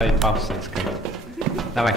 Дай папсу искать. Давай.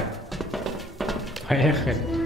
Поехали.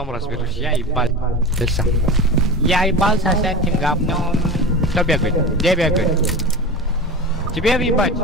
Потом разберусь. Я ебался. Я ебался с этим говнем. Кто бегает? Где бегает? Тебе въебать?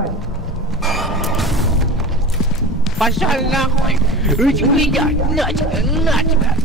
Пошел нахуй! Иди, блядь, на тебя, на тебя!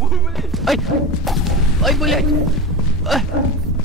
Ой! Ай, блядь!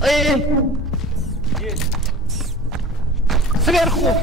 Ай. Где? Сверху!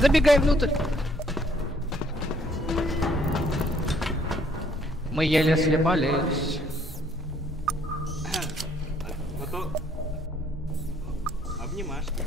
Забегай внутрь! Мы еле слепались. А то... Обнимашки.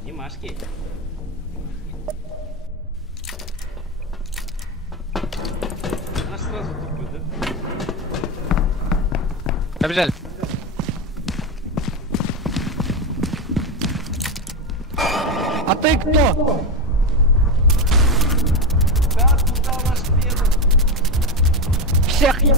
Обнимашки. Она ж сразу тупит, да? Побежали. А ты кто?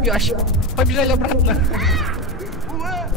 Ебешь. Побежали обратно. Ура!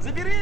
Забери!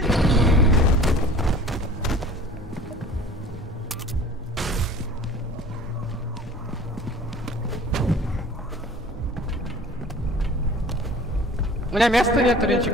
У меня места нет, Ричик.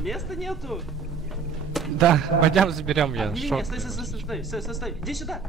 Места нету! Да, пойдем заберем я. Обними меня, стой, стой, стой, стой, стой, стой, стой, иди сюда!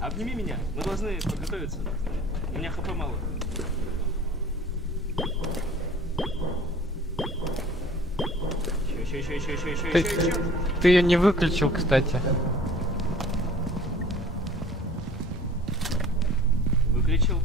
Обними меня, мы должны подготовиться. У меня хп мало. Еще, еще, еще, еще, еще, Ты, еще, еще, еще. ты ее не выключил, кстати. Выключил.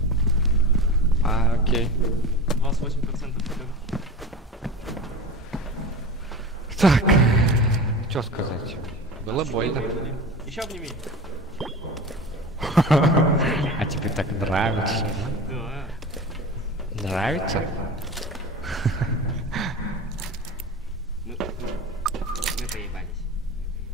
А, окей. 28% хп. Так, что сказать? Было больно. Еще обними. А тебе так нравится? Да. Нравится?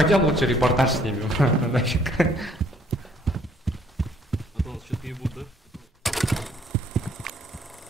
Пойдем лучше репортаж снимем. Нафиг. А то нас что-то ебут, да?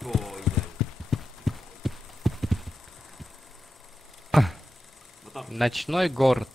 Ой, да. Потом. Ночной город.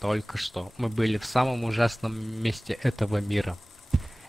Только что мы были в самом ужасном месте этого мира.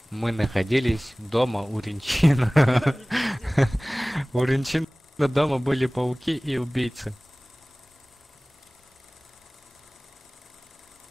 Мы находились дома у Ринчина. У Ринчина дома были пауки и убийцы.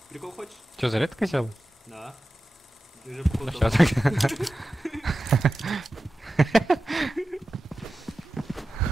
Прикол хочешь? Че, зарядка взял? Да. Ты Ну походу... всё, так.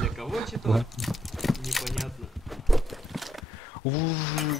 Для кого читал? Непонятно.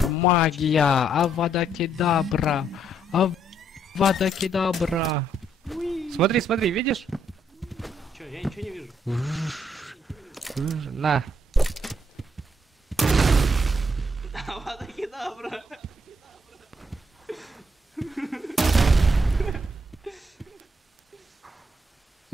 Магия! Авада кедабра! Авада кедабра! Смотри, смотри, видишь? Чё, я ничего не вижу. На.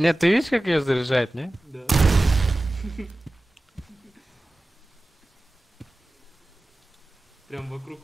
Нет, ты видишь, как ее заряжает, не? Да. Прям вокруг.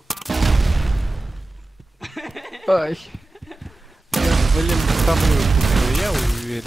Ай. Блин, купил, я уверен.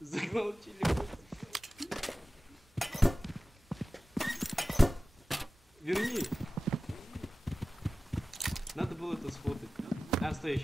Загнал телефон. Верни. Надо было это сфотать.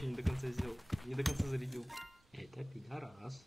Еще не до конца сделал. Не до конца зарядил. Это пидорас.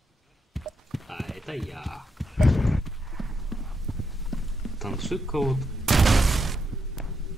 А это я. Танцуй кого-то.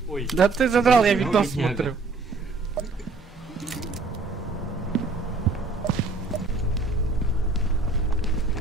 Ой. Да ты задрал, я видос бедняга. смотрю.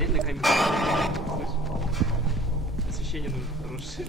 Реально камера. Освещение нужно хорошее.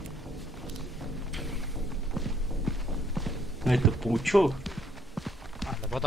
А это паучок.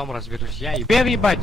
Потом разберусь я и... Бей, ебать!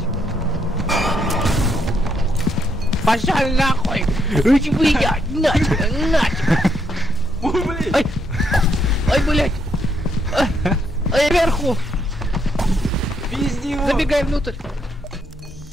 Пошел нахуй! Иди, блядь! Нафиг, нафиг! Ой, блин! Ай! Ай, блядь! А, Ай, вверху! Пизди его! Забегай внутрь!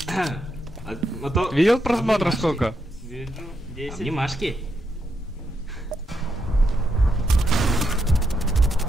А, а то... Видел просмотра Обнимашки. сколько? Вижу. 10. Обнимашки.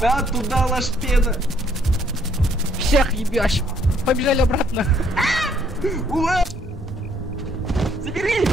А, туда лашпеда! Всех ебешь! Побежали обратно! Забери!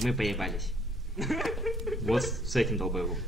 Мы поебались. Вот с этим долбоевым.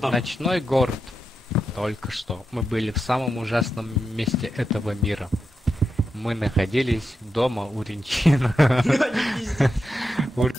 Ночной город. Только что мы были в самом ужасном месте этого мира. Мы находились дома у Ринчина. Не пизди. У- О,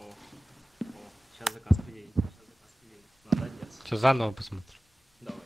о, сейчас заказ приедет. Сейчас заказ приедет. Молодец. Че, заново посмотрим. Давай.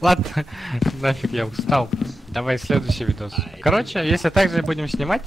Ладно, нафиг я устал. Давай следующий видос. А, Короче, если так же будем снимать,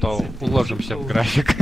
то уложимся в график.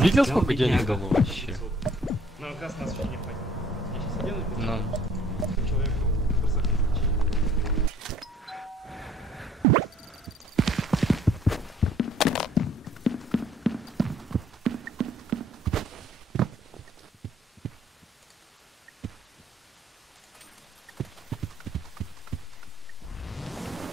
Видел, сколько денег дало вообще? Ну, как раз нас вообще не хватит. Я сейчас сделаю Ну, человеку просто значение.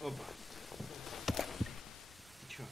Опа. Ты чё?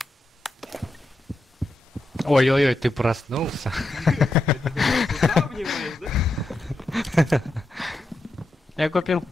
Ой-ой-ой, ты проснулся. Я купил.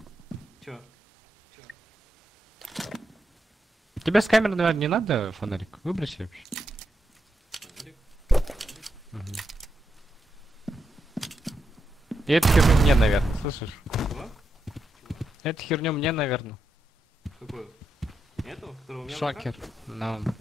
Чё? Тебе с камеры, наверное, не надо фонарик? Выброси вообще. И эту херню мне, наверное, слышишь? Эту херню мне, наверное. Какую? Эту, которого у меня в Шокер. руках?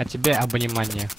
А тебе обнимание.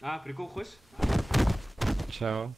А, прикол хочешь? Чао.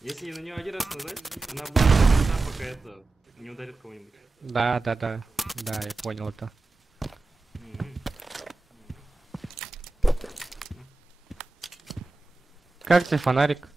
Если на нее один раз нажать, она будет пока это не ударит кого-нибудь. Да, да, да. Да, я понял это. Как тебе фонарик?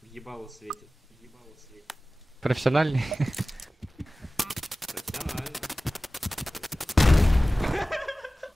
Въебало светит. Въебало светит. Профессиональный?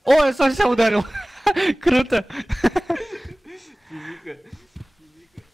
Ой, я совсем ударил. Круто. Физика.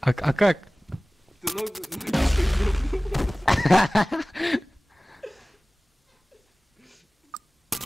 А, а как? Ты ногу...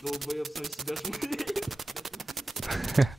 Долбоёб сам себя шмалеет.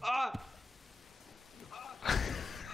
А!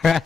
Блин.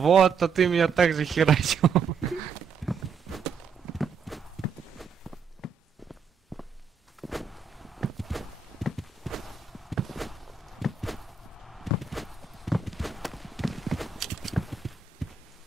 Вот, а ты меня так же херачил.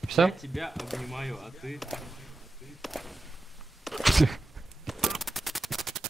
Я Все? тебя обнимаю, а ты...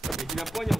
Я тебя понял.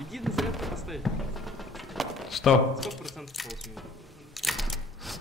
Иди на зарядку поставь. Что?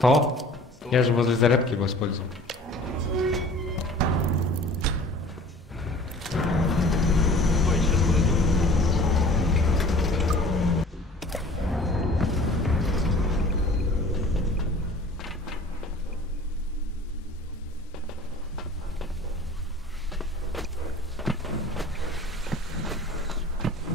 100? Ja, że może zalepki go spojrzę.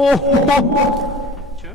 О! Чё?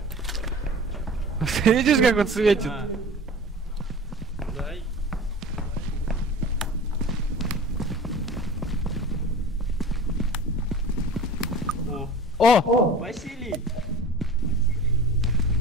Видишь, как он светит? Дай. О! Василий!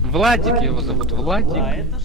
Владик его зовут, Владик. А это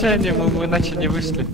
Назначению мы, мы иначе не вышли.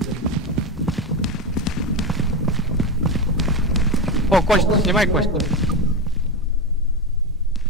О, Костя, снимай Костя.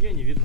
Я не видно.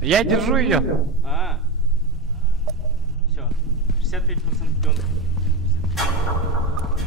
Я держу ее. А. Все. 65% пленки.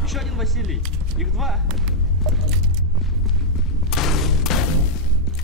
Еще один Василий. Их два.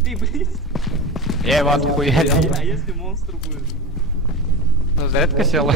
Ты, блин. Я его отхуярил. А если монстр будет? Ну, зарядка села.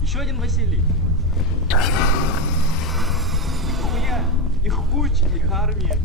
Еще один Василий. Хуя. Их куча, их армия.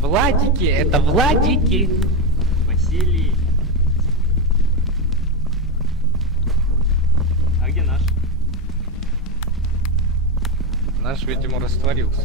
Владики, это Владики. Василий. А где наш? Наш, видимо, растворился.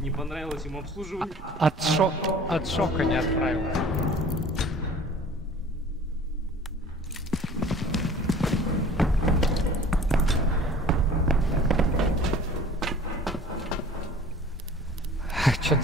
Не понравилось ему обслуживание. От, шо... От шока не отправился.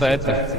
Это...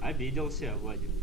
Обиделся, Владик.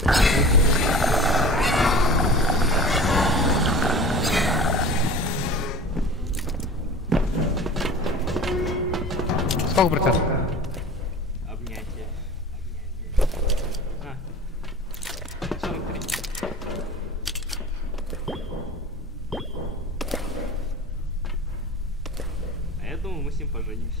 С ним поженимся.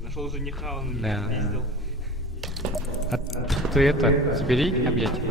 Нашел жениха, он меня пиздил. А ты это, забери объятие.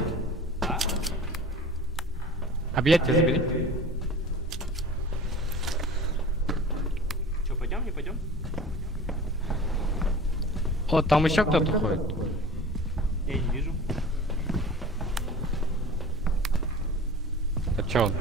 А? Объятие забери. Че, пойдем, не пойдем? О, там еще кто-то ходит. Чё он?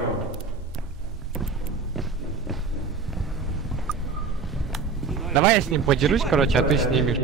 Давай я с ним подерусь, короче, а ты снимешь.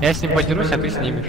Я с ним подерусь, а ты снимешь.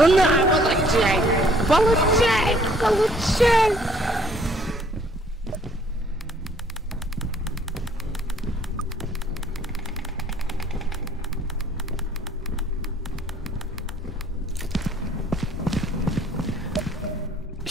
На, получай! Получай! Получай!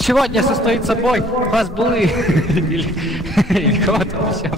Сегодня состоится бой Фазбулы или, или кого там еще.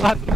Ладно.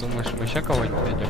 Думаешь, мы еще кого-нибудь найдем?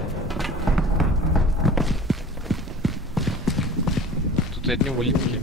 Тут одни улитки.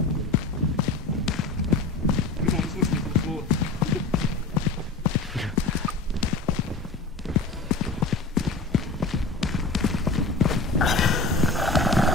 В прямом смысле этого слова.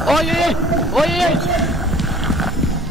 Ой-ой-ой! Ой-ой-ой!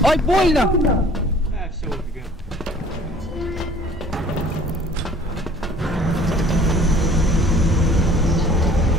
Ой, больно! А, все, убегаем.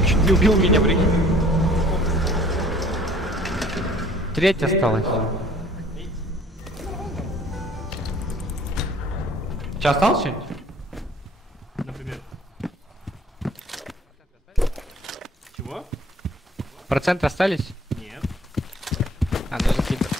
Чуть не убил меня, прикинь. Треть осталась. Че, осталось что-нибудь? Например. Чего? Проценты остались? Нет. А, ну закидывай.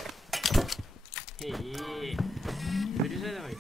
Эй, эй, эй. Заряжай давай.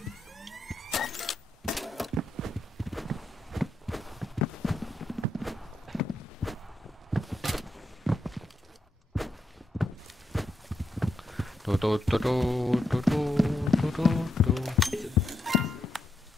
Ту-ту-ту-ту-ту-ту-ту-ту.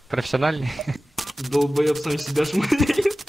Профессиональный. Долбоеб сам себя шмалит.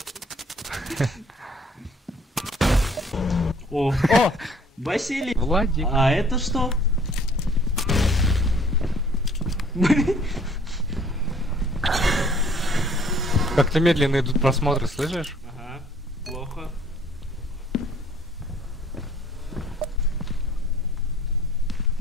О, О, Василий. Владик. А это что? Как-то медленно идут просмотры, слышишь? Ага, плохо.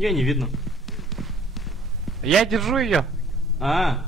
Не, не видно. Я держу ее. А.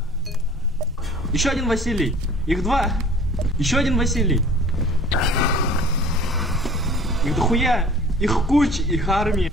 Еще один Василий. Их два. Еще один Василий. Их дохуя. Их куча, их армия.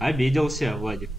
Обиделся, Владик.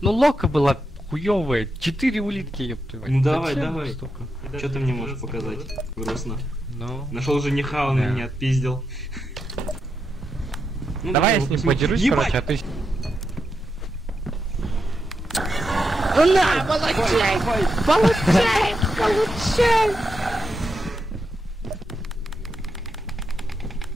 Ну лока была хуевая. Четыре улитки, ёпты. Ну давай, Зачем давай. столько? Что ты мне можешь показать? Грустно. Ну. Нашел жениха, он Да. меня отпиздил. Ну, Давай я с ним подерусь, Ебать! короче, а ты... На, получай! Получай! Получай!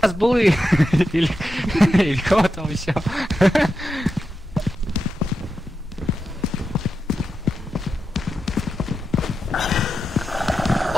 Фазбулы или, или кого там еще.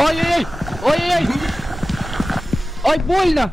Ой-ой-ой! Ой-ой-ой! Ой, больно!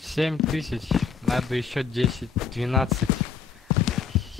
Семь тысяч. Надо еще десять, двенадцать.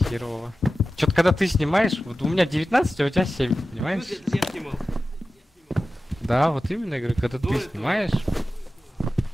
Херово. Чё-то когда ты снимаешь, вот у меня 19, а у тебя 7, В понимаешь? же я снимал. Да, вот именно, я говорю, когда До ты этого. снимаешь.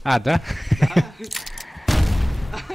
А, да? Да?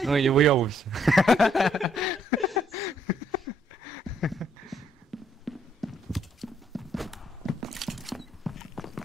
Ну и не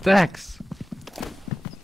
Такс.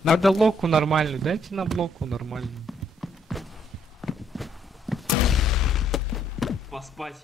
Надо локу нормальную, дайте нам локу нормальную. Поспать.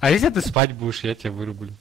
А если ты спать будешь, я тебя вырублю.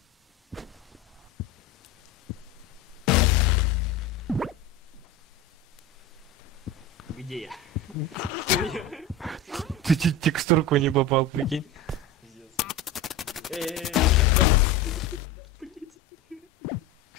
Текстурку не попал, прикинь.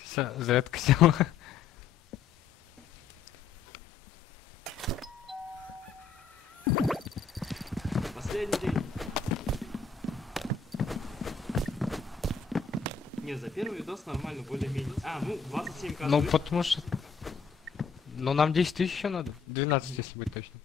Все, зарядка села. Последний день. Не, за первый видос нормально, более-менее. А, ну, 27 кадров. Ну, потому что... Ну, нам 10 тысяч еще надо. 12, если быть точно.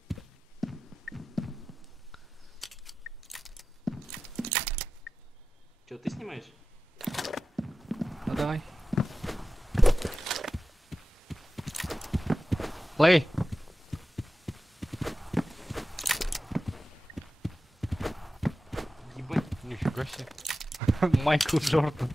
Че, ты снимаешь? Ну, давай. Лей! Ебать. Нифига себе. Майкл Джордан.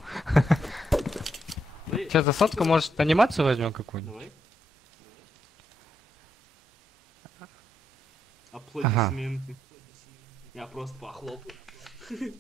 Сейчас засадка, может, анимацию возьмем какую-нибудь? Аплодисменты. Я просто похлопаю.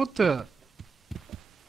Будто...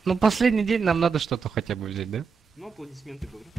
Ну, последний день нам надо что-то хотя бы взять, да? Ну, аплодисменты говорю.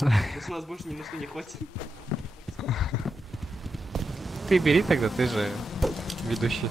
Если у нас больше ни на что не хватит. Ты бери тогда, ты же ведущий.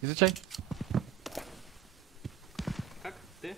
Изучай. Как? Ты?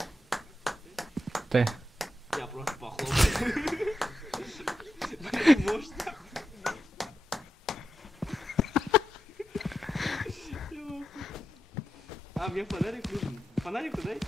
Ты. Я просто похлопаю. Блин, Можно? А, мне фонарик нужен. Фонарик дай.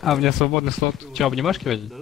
А, у меня свободный слот. Че, обнимашки возьми?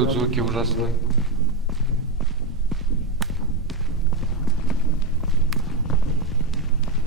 Тут звуки ужасные.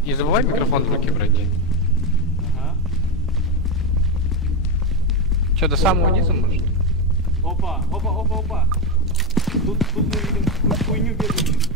Не забывай микрофон в руки брать. Ага. Че, до самого низа может? Опа, опа, опа, опа. Тут, тут мы видим хуйню бегающую.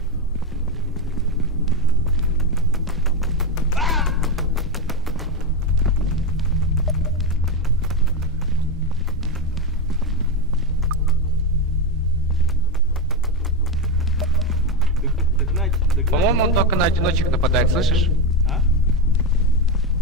Одиночек нападает, слышишь? А?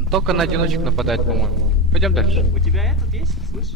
Только на одиночек нападает, по-моему. Пойдем дальше. У тебя этот есть, слышь?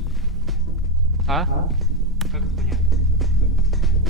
А? Как это понять?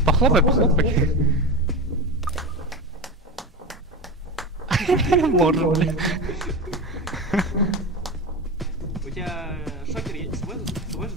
Похлопай, похлопай. Может, блин. У тебя шокер есть с собой, с собой же,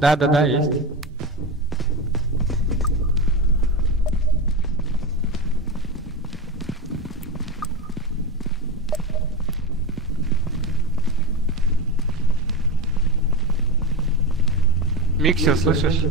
да? Да, да, да, есть. Миксер, слышишь?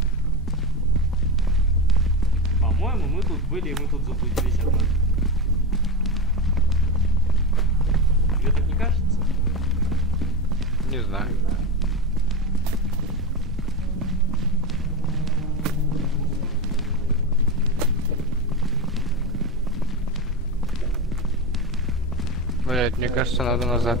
Кажется, надо назад.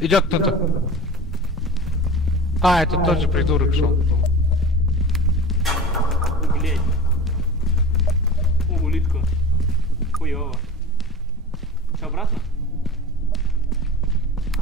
Идет кто-то. А, это тот же придурок шел. Блять. О, улитка. Хуёво. Че, обратно?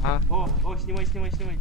Ага. О, о, снимай, снимай, снимай.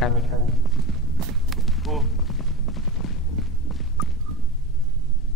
55 на камере. О.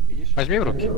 Видишь? Возьми в руки.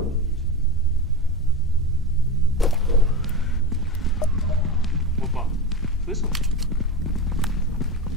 Опа. Слышал?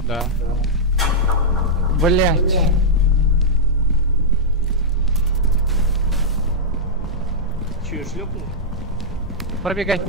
Да. Блять. Че, шлепнул? Пробегай.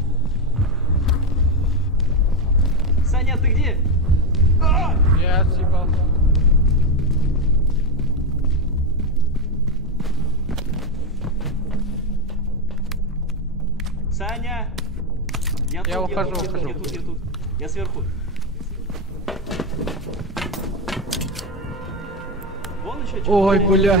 Бля.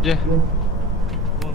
Где? Вон.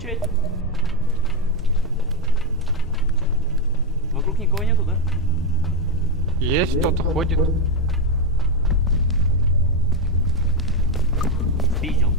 Че это? Вокруг никого нету, да? Есть кто-то ходит. Видел.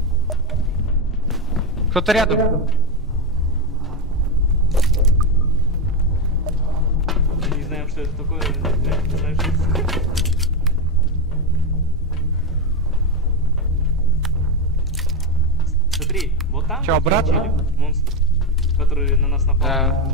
Кто-то рядом. Обратно? монстр, который на нас напал. Да.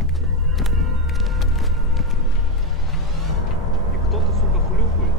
И кто-то, сука, хлюпает.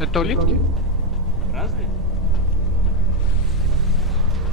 Это улитки? Разве?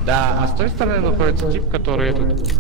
Да, а с той стороны находится тип, который этот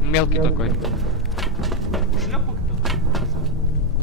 мелкий такой. Шлепок кто-то?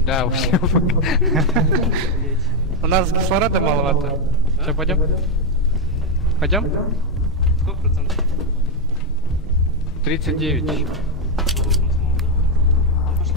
Да, у всех. Блять. У нас кислорода маловато. Все, пойдем? Пойдем? Сколько процентов? 39. Должен самому, да? Ну, пошли.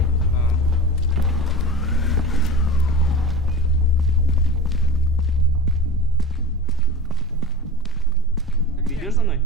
Идешь за мной?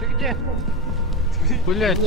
Ты где? Блять.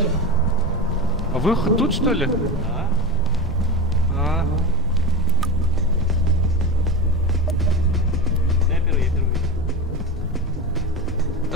А вы х- тут что ли? Да. А,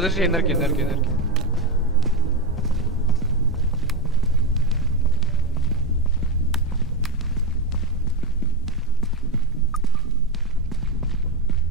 подожди, энергия, энергия, энергия.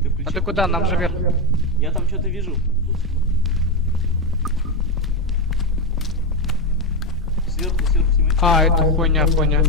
Ты А ты куда? Нам же вверх. Я там что-то вижу. Сверху, сверху снимай. А, это хуйня, хуйня.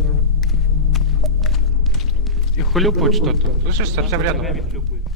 И хлюпают что-то. Слышишь, совсем рядом. хлюпает.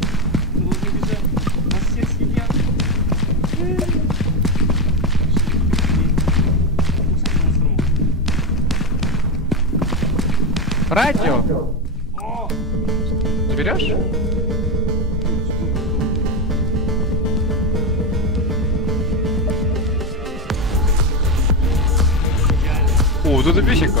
О, тут песенка.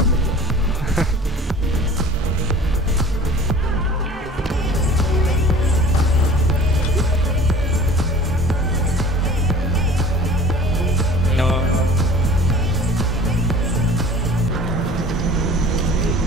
Но...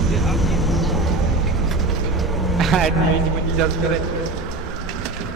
Ты, а где? А, это, видимо, нельзя забирать.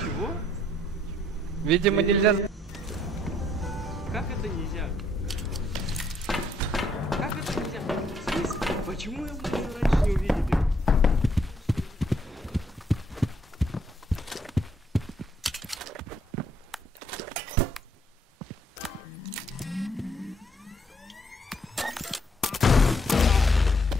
Чего? Видимо, нельзя...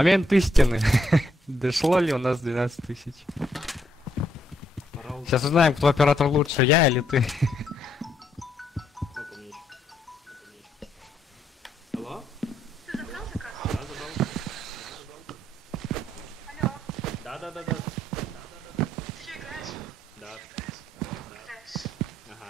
Момент истины. Дошло ли у нас 12 тысяч? Сейчас узнаем, кто оператор лучше, я или ты. Сколько мне еще? Сколько мне еще? Алло? Да, забрал. Алло, Да, да, да, да. ты что играешь? Да. Играешь. Ага.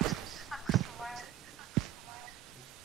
А кастомайр?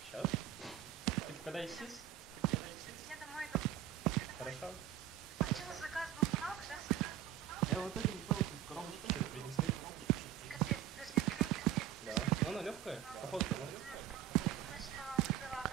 Сейчас. Ты когда исчез? Я домой иду. Хорошо. А вчера заказ был канал, сейчас заказ был канал. Я вот этим палком коробочку принесли. Капец, даже не открыл капец. Да. Она легкая. Походка, она легкая. Значит, она открывала.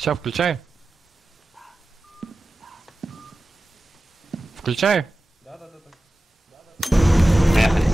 Сейчас включаю. Включаю. Да, да, да, да. Поехали.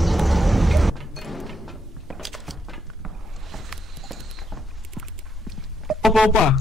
Опа, опа.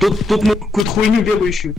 Тут, тут мы какую-то хуйню бегающую.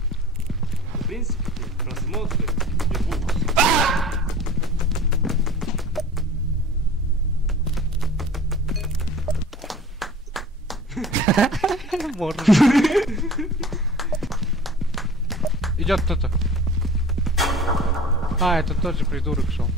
Тот же придурок шел.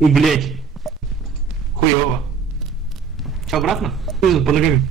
У, блядь. Хуёво. Че, обратно? Снизу, по ногами.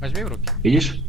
Возьми в руки. Видишь?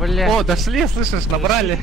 Бля. О, дошли, слышишь, набрали.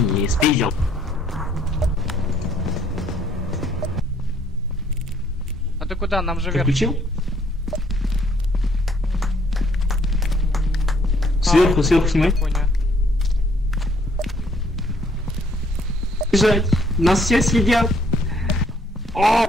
Не спиздил. А куда? Нам же вверх. включил? Сверху, А, сверху снимай. Бежать. Нас все съедят. О!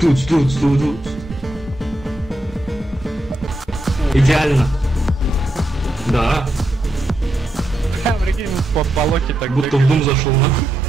Тут, тут, тут, тут. Идеально. Да, прикинь, по полоке так будто в дом зашел, нахуй.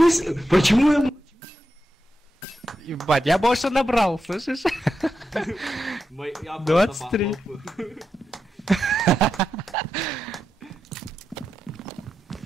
Смысле? Почему я... Ебать, я больше набрал, слышишь? мой- я просто 23. похлопаю.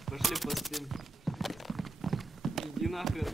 Пошли поспим. Иди нахрен.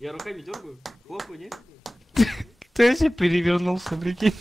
Я руками дергаю? Ты вообще перевернулся, прикинь.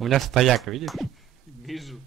У меня стояк, видишь? Вижу.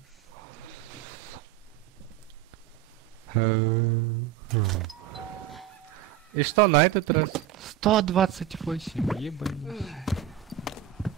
И что на этот раз? 128, ебать.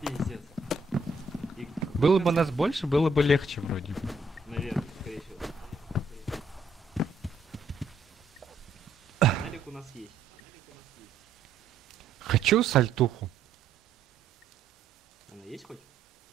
Пиздец. Было бы нас больше, было бы легче вроде бы. наверное, скорее всего. Фонарик у нас есть. Фонарик у нас есть. Хочу сальтуху. Она есть хоть?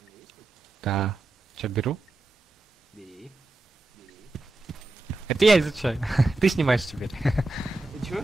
Она есть хоть? Да. Че, беру? Бери. Бери. Это я изучаю. Ты снимаешь теперь. И чё?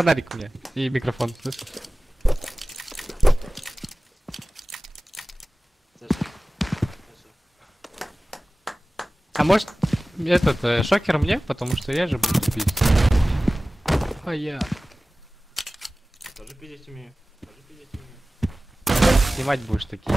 Фонарик мне. И микрофон, слышишь? А может этот э, шокер мне, потому что я же буду пить. А я Тоже пиздить умею. Тоже пиздить умею. снимать будешь такие.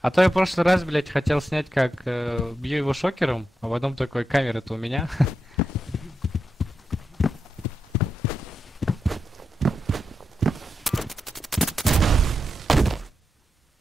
А то я в прошлый раз, блядь, хотел снять, как э, бью его шокером, а потом такой, камера-то у меня.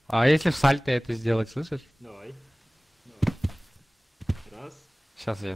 А если в сальто это сделать, слышишь? Давай. Давай. Раз. Сейчас я...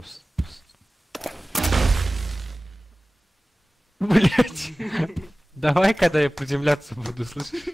Блять. Давай, когда я приземляться буду, слышишь?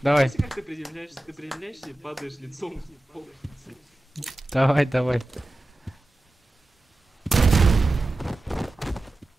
Давай, Знаете, как ты приземляешься? Ты приземляешься и падаешь лицом давай, давай.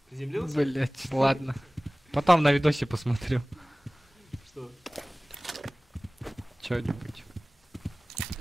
Приземлился? Блять, ладно. Потом на видосе посмотрю. Что? Что-нибудь.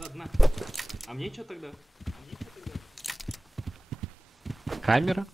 Ладно. А мне что тогда? А мне что тогда? Камера?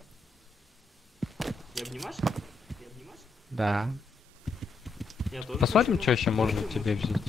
Я обнимашка? Я обнимашка? Да. Я тоже. Посмотрим, хочу. что еще можно тебе взять.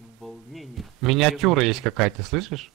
В волнении. Миниатюра есть какая-то, слышишь?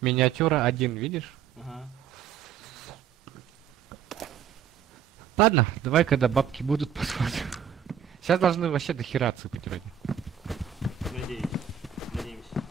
Миниатюра один, видишь? Ага. Ладно, давай, когда бабки будут, посмотрим. Сейчас должны вообще до хера цыпать вроде. Надеюсь. Надеемся.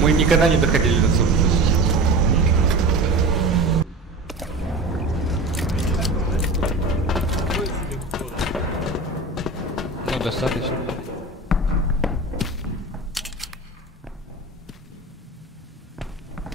Мы никогда не доходили до цифр. Ну, достаточно.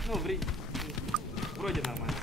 Ну, вре... вроде нормально.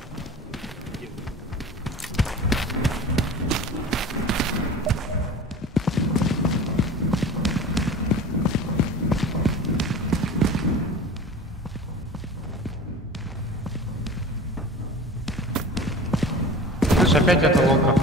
Слышь, опять это лока.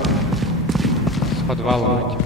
С подвала этим.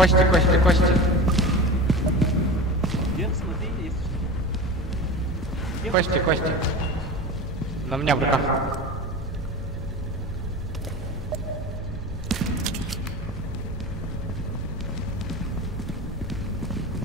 Кости, кости, кости. Где? Смотри, если что. Кости, кости. На меня в руках.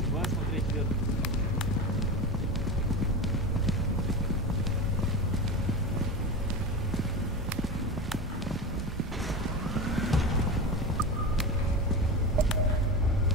Забывай смотреть вверх.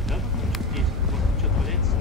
Да, тут ничего есть. Вот тут что-то валяется.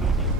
Ну, нет.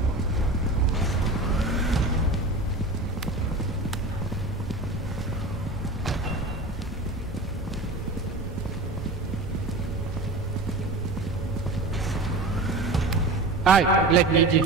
Ай, блядь, не иди.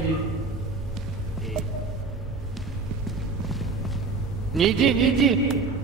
Не иди, не иди.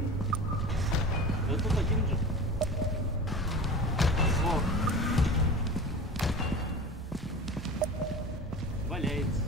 Валяется.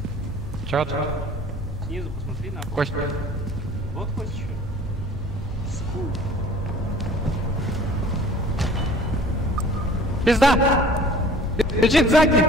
Чё тут? Снизу посмотри на Кость. Вот кость еще. Skull. Пизда! Лежит сзади!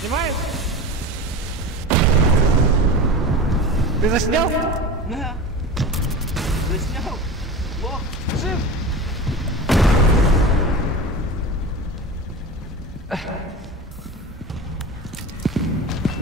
Снимает? Ты заснял? На! Заснял! Лох! Жив!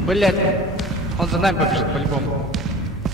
Блять, он за нами побежит по-любому.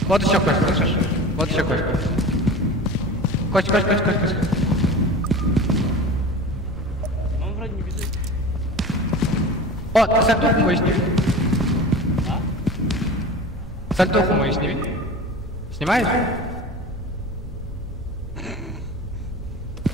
Вот еще кость, слышишь? Вот еще кость. Кость, кость, кость, кость, кость. Он вроде не бежит. О, сальтуху мою сними. Сальтуху мою сними. Снимаешь?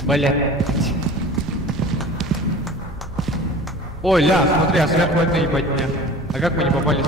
Блять. Ой, ля, смотри, а сверху это ебать меня. А как мы не попали ним?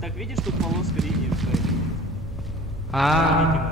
Так, видишь, тут полоска линии какая-то. А, Видимо.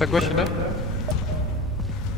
Такой сюда?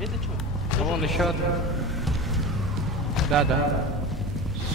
Это что? А Вон еще одна. Да, да.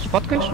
Сфоткаешь?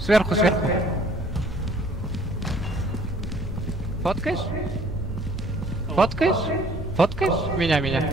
Сверху, сверху. Фоткаешь? Фоткаешь? Фоткаешь? Меня, меня.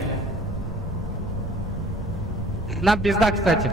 Нам пизда, кстати.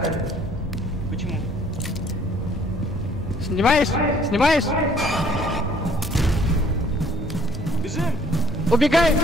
Почему? Снимаешь? Снимаешь? Убегай!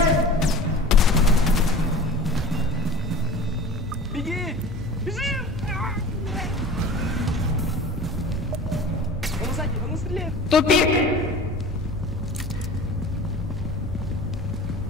Беги! Бежим! Он сзади, он стреляет! Тупик!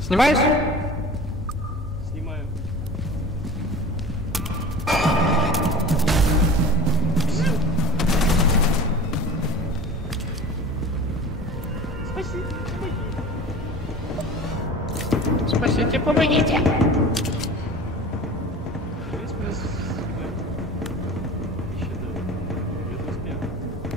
Снимаешь?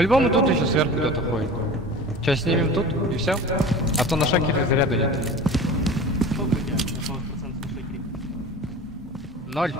По-любому тут еще сверху кто-то ходит. Сейчас снимем тут и все. А то на шокере заряда нет. Ноль.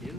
Есть,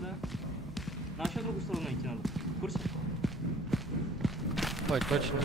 другую сторону идти надо. В курсе? Ой, точно.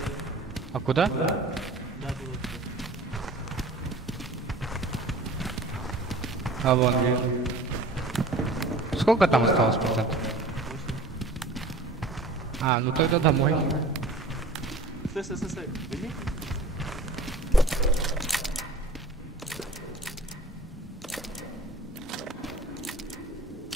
А куда? Да, туда, туда. А вон. Сколько там осталось процентов? А, ну тогда домой. Стой, стой, стой, стой. Возьми.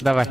Давай.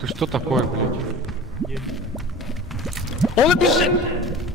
Ты что такое, блядь? Нет. Он бежит!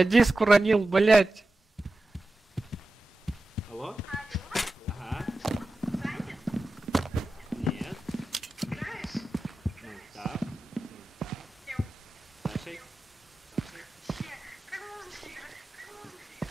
Я диск уронил, блять. Алло? Ага. Нет. Играешь? Ну, да. Я Сашей? вообще... Как можно играть? Как можно играть?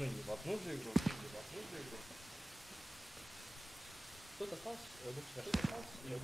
Ну, не в одну же игру, не в одну же игру. Кто-то остался? Кто-то остался? Я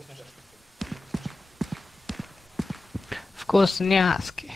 Вкусняшки.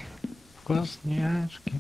Вкусняшки.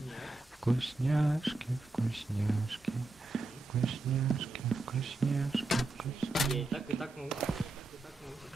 Вкусняшки, вкусняшки. Вкусняшки, вкусняшки, вкусняшки. И так, и так научу. И так научу.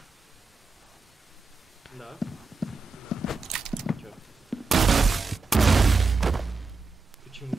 Да. Да. Чё? Почему?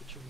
Почему?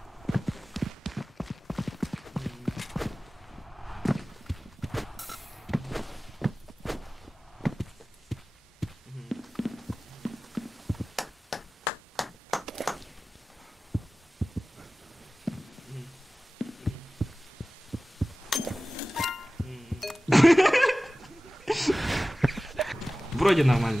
вроде нормально.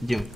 Дим.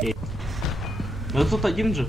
Эй. Ну тут один же.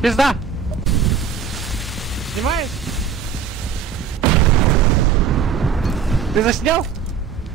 Пизда! Снимаешь? Ты заснял?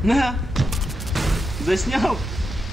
На! Заснял!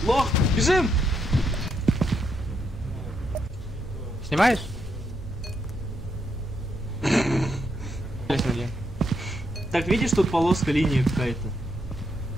Лох! Бежим! Снимаешь? Так, видишь, тут полоска линии какая-то.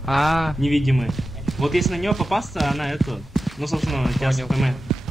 А, Невидимая. Вот если на нее попасться, она это... Ну, собственно, тебя Понял. спм.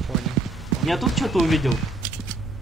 понял. Я тут что-то увидел.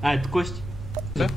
А, это кость. Да?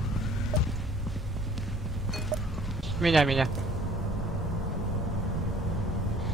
Меня, меня.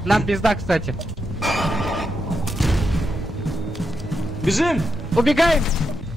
Нам пизда, кстати. Бежим! Убегаем!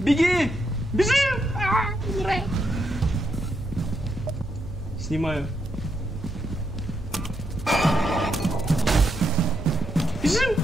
Беги! Бежим! Снимаю. Бежим!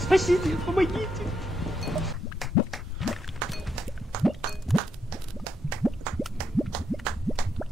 Спасите, помогите!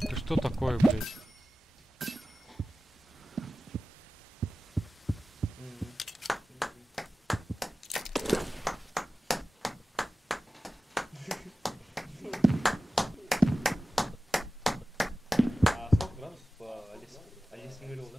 Ты что такое, блядь? А сколько градусов по Алисе? Алиса не говорила, да?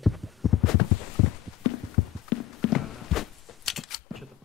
Что там?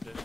Фреш.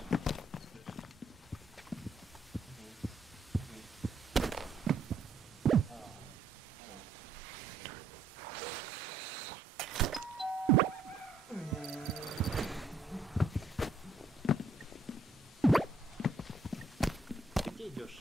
Ты где идешь?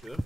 Чё?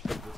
Что было?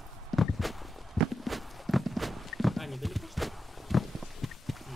А, недалеко что ли?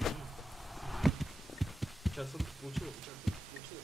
Мгм. Чё, оценки получила? Чё, оценки получила?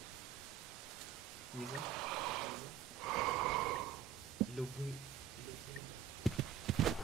Низа? Любые. Трэш. Трэш. Нет?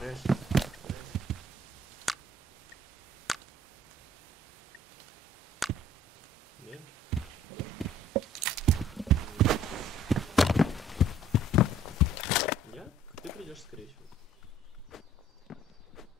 Я? Ты придешь, скорее.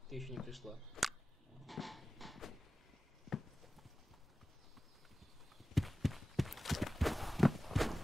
Ты еще не пришла.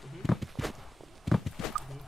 Мгм. Мгм.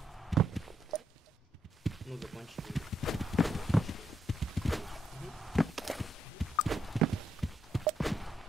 Ну, закончили. Мгм.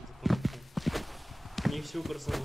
Закончили. Не всю красоту. Не всю красоту.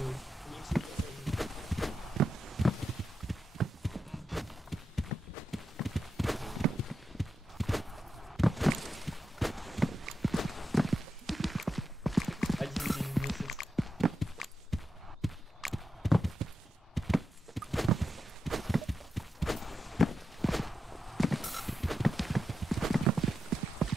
Один день в месяц.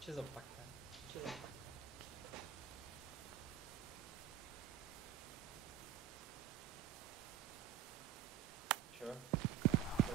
Что за пока? Что за пока? Чё? Чё?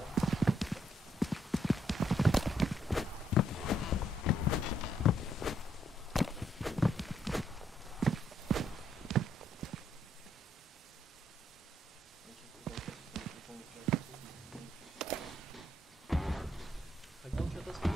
Хотел что-то сказать.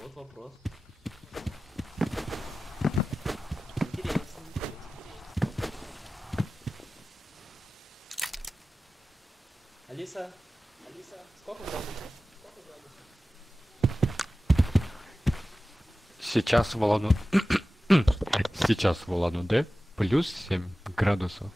Вот вопрос. Интересно, интересно, интересно. Алиса, Алиса, сколько градусов? Сколько градусов? Сейчас в Улану... Сейчас в Улан-Удэ плюс 7 градусов.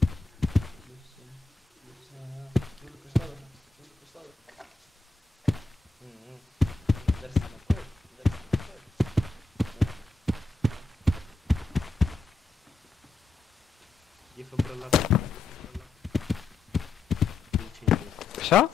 Все?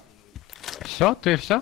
Все? Ты все?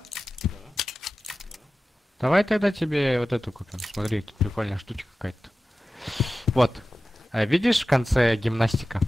Да. Давай тогда тебе вот эту купим. Смотри, тут прикольная штучка какая-то. Вот. А видишь в конце гимнастика?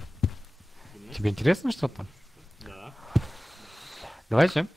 Тебе интересно, что там? Да. Давайте.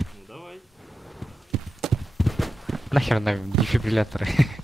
Ну давай. Нахер нам дефибрилляторы.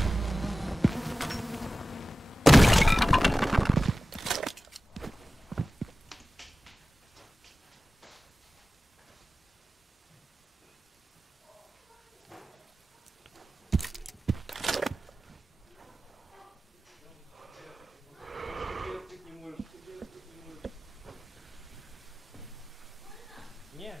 Нет.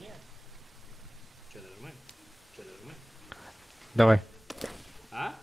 Нет. Че, нажимаем? Че, нажимаем? Давай. А?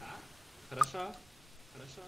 А? Хорошо. Хорошо.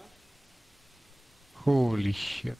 Holy shit.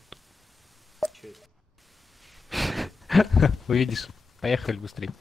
Че это? Увидишь. Поехали быстрее.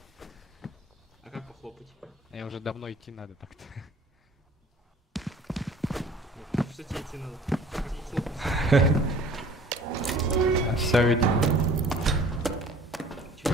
А как похлопать? Мне уже давно идти надо так-то. Что тебе идти надо? Как похлопать? Все видимо. Чё?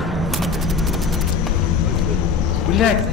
Блять!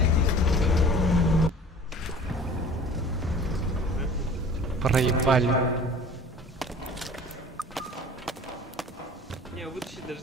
Проебали.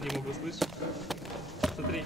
Не могу, слышишь? Смотри.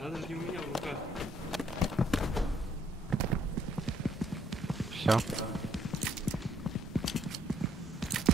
Она даже не у меня в руках. Все.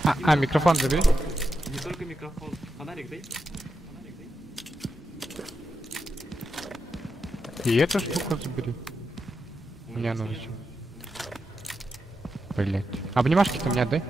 А, а, микрофон забери. Не только микрофон. Фонарик дай. Фонарик дай. И эту штуку забери. У нужно. нет. Блять. Обнимашки-то мне отдай.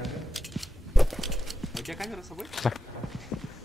А у тебя камера с собой?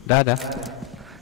Да, да.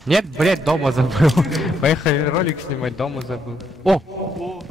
Нет, блять, дома забыл. Поехали ролик снимать, дома забыл. О!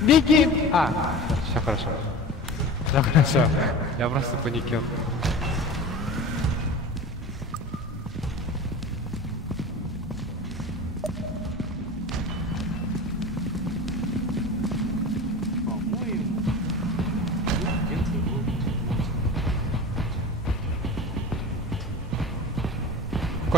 Беги! А, все хорошо. Все хорошо. Я просто паникил.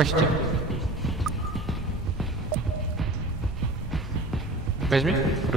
Кости. Возьми в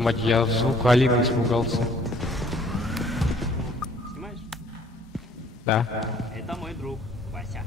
мать, я звука Алины испугался. Снимаешь? Да. Это мой друг, Вася.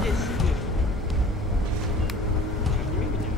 Где себе? Обними меня.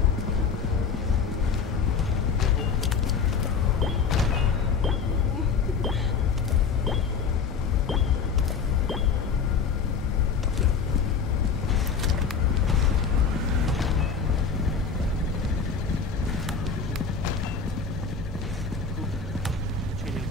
Чё нет?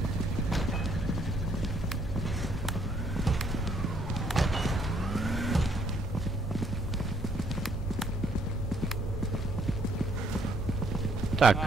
Так,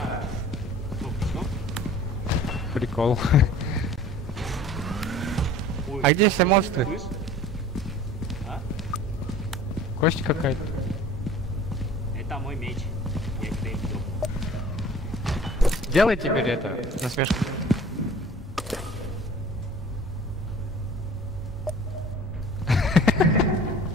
Стоп, стоп. Прикол. Ой, А где все монстры? слышь? А? Кость какая-то. Это мой меч. Я. Делай теперь это, насмешку.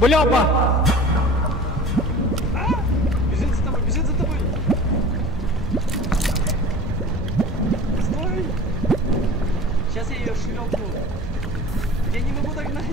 Блёба! Бежит за тобой, бежит за тобой! Стой! Сейчас я ее шлепну. Я не могу догнать.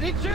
кричит!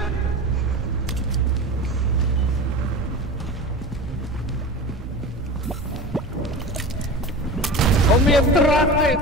Он меня трахает!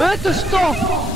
Это что?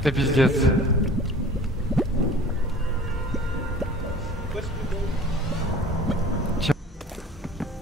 Это пиздец. Чё?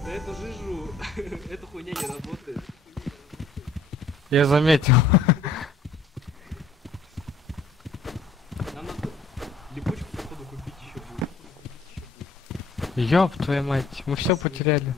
Да эту жижу, эта хуйня не работает. Я заметил. Нам надо липучку, походу, купить еще будет. Купить ещё будет. Ёб твою мать, мы все потеряли.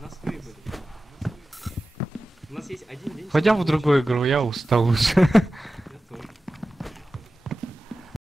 Пойдем в другую игру, я устал уже.